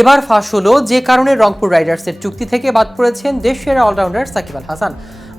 এবার ফাঁস হলো যে কারণে রংপুর রাইডার্সের চুক্তি থেকে বাদ পড়েছেন দেশ সেরা অলরাউন্ডার সাকিব আল হাসান।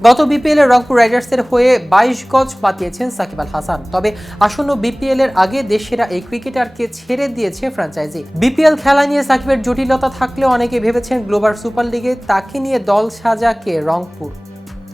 গত বিপিএল এর রংপুর রাইডার্সের হয়ে বাইশ গজ পাতিয়েছেন সাকিব আল হাসান। তবে আসন্ন বিপিএল এর আগে দেশেরা এই ক্রিকেটারকে ছেড়ে দিয়েছে ফ্র্যাঞ্চাইজি। বিপিএল খেলা নিয়ে সাকিবের জটিলতা থাকলেও অনেকে ভেবেছেন গ্লোবাল সুপার লিগে তাকে নিয়ে দল সাজাকে রংপুর।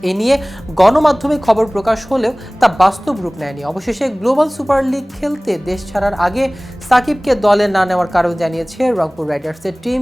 এ নিয়ে গণমাধ্যমে খবর প্রকাশ হলেও তা বাস্তব রূপ নেয়নি। অবশেষে গ্লোবাল সুপার লিগ খেলতে দেশ ছাড়ার আগে সাকিবকে দলে না নেওয়ার কারণ জানিয়েছে রংপুর রাইডার্সের টিম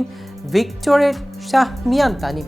ভিক্টরের শাহ মিয়ান তানিম।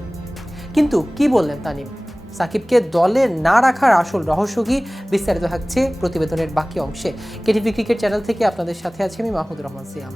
কিন্তু কি বললেন তানিম? সাকিবকে দলে না রাখার আসল রহস্য কি? বিস্তারিত থাকছে প্রতিবেদনের বাকি অংশে। কেটিভি ক্রিকেট চ্যানেল থেকে আপনাদের সাথে আছি আমি মাহমুদ রহমান সিয়াম।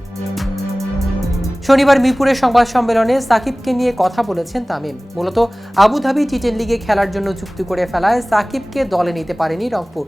শনিবার মিরপুরের সংবাদ সম্মেলনে সাকিবকে নিয়ে কথা বলেছেন তামিম। মূলত আবুধাবি টি টেন লিগে খেলার জন্য চুক্তি করে ফেলায় সাকিবকে দলে নিতে পারেনি রংপুর।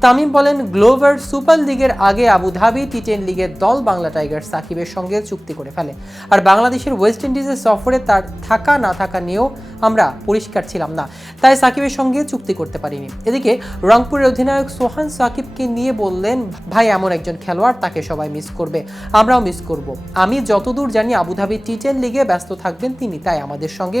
তামিম বলেন গ্লোবাল সুপার লিগের আগে আবুধাবি টি টেন লিগের দল বাংলা টাইগার সাকিবের সঙ্গে চুক্তি করে ফেলে। আর বাংলাদেশের ওয়েস্ট ইন্ডিজের সফরে তার থাকা না থাকা নিয়েও আমরা পরিষ্কার ছিলাম না। তাই সাকিবের সঙ্গে চুক্তি করতে পারিনি। এদিকে রংপুরের অধিনায়ক সোহান সাকিবকে নিয়ে বললেন, ভাই, এমন একজন খেলোয়াড় তাকে সবাই মিস করবে। আমরাও মিস করব। আমি যতদূর জানি আবুধাবি টি টেন লিগে ব্যস্ত থাকবেন তিনি, তাই আমাদের সঙ্গে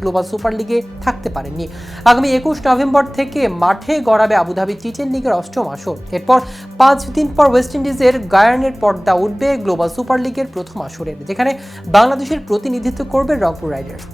গ্লোবাল সুপার লিগে থাকতে পারেননি। আগামী একুশ নভেম্বর থেকে মাঠে গড়াবে আবুধাবি টি টেন লিগের অষ্টম আসর। এরপর পাঁচ দিন পর ওয়েস্ট ইন্ডিজের গায়ানের পর্দা উঠবে গ্লোবাল সুপার লিগের প্রথম আসরের, যেখানে বাংলাদেশের প্রতিনিধিত্ব করবে রংপুর রাইডার্স।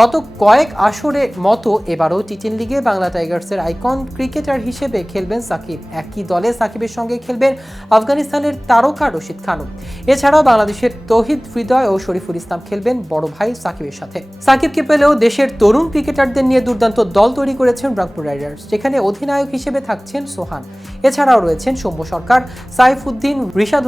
গত কয়েক আসরে মতো এবারও টি টেন লিগে বাংলা টাইগার্সের আইকন ক্রিকেটার হিসেবে খেলবেন সাকিব। একই দলে সাকিবের সঙ্গে খেলবেন আফগানিস্তানের তারকা রশিদ খানও। এছাড়াও বাংলাদেশের তহিদ হৃদয় ও শরীফুল ইসলাম খেলবেন বড় ভাই সাকিবের সাথে। সাকিবকে পেলেও দেশের তরুণ ক্রিকেটারদের নিয়ে দুর্দান্ত দল তৈরি করেছেন রংপুর রাইডার্স, যেখানে অধিনায়ক হিসেবে থাকছেন সোহান। এছাড়াও রয়েছেন সৌম্য সরকার, সাইফুদ্দিন, রিশাদ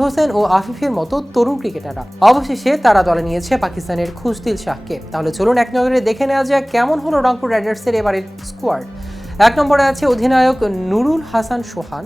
হোসেন ও আফিফের মতো তরুণ ক্রিকেটাররা। অবশেষে তারা দলে নিয়েছে পাকিস্তানের খুশদিল শাহকে। তাহলে চলুন এক নজরে দেখে নেওয়া যায় কেমন হলো রংপুর রাইডার্সের এবারের স্কোয়াড এক নম্বরে আছে অধিনায়ক নুরুল হাসান সোহান।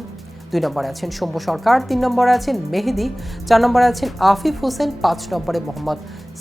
দুই নম্বরে আছেন সৌম্য সরকার, তিন নম্বরে আছেন মেহেদি, চার নম্বরে আছেন আফিফ হোসেন, পাঁচ নম্বরে মোহাম্মদ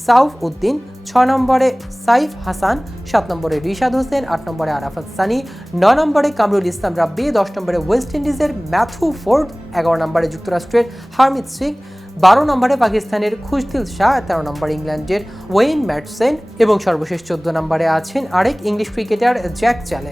সাউফ উদ্দিন, ছয় নম্বরে সাইফ হাসান, সাত নম্বরে রিশাদ হোসেন, আট নম্বরে আরাফাত সানি, নয় নম্বরে কামরুল ইসলাম রাব্বি, দশ নম্বরে ওয়েস্ট ইন্ডিজের ম্যাথু ফোর্ড, এগারো নম্বরে যুক্তরাষ্ট্রের হারমিত সিং, বারো নম্বরে পাকিস্তানের খুশদিল শাহ, তেরো নম্বরে ইংল্যান্ডের ওয়েইন ম্যাটসেন এবং সর্বশেষ চোদ্দ নম্বরে আছেন আরেক ইংলিশ ক্রিকেটার জ্যাক চ্যালে